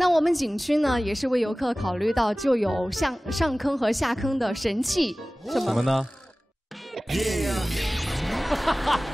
那我们景区呢，也是为游客考虑到，就有上上坑和下坑的神器。什么呢？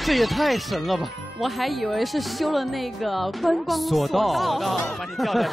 这也太神了吧！我还以为是修了那个观光索道，把你吊下去。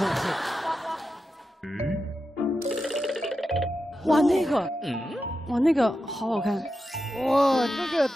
哇，那个，哇，那个好好看。哇，这个，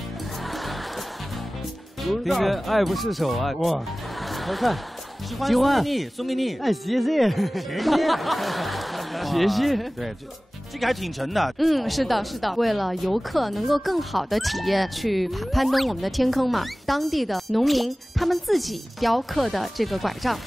丁真爱不释手啊！哇，好看，喜欢送给你，送给你。哎，谢谢，谢谢，谢谢。对，这这个还挺沉的。嗯，是的，是的。为了游客能够更好的体验去攀登我们的天坑嘛，当地的农民他们自己雕刻的这个拐杖。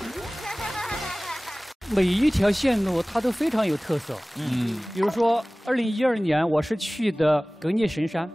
每一条线路它都非常有特色。嗯，比如说，二零一二年我是去的格聂神山，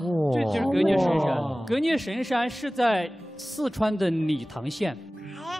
哦，这就是格聂神山。格聂神山是在四川的理塘县，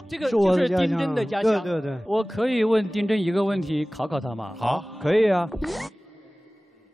这个就是丁真的家乡。对对对。我可以问丁真一个问题，考考他吗？好，可以啊。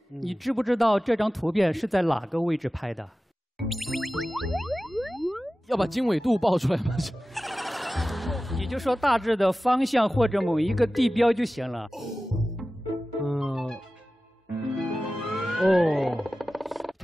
你知不知道这张图片是在哪个位置拍的？要把经纬度报出来吗？你就说大致的方向或者某一个地标就行了。嗯。哦，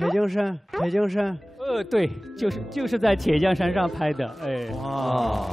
铁匠山，铁匠山。呃，对，就是就是在铁匠山上拍的，哎。哇。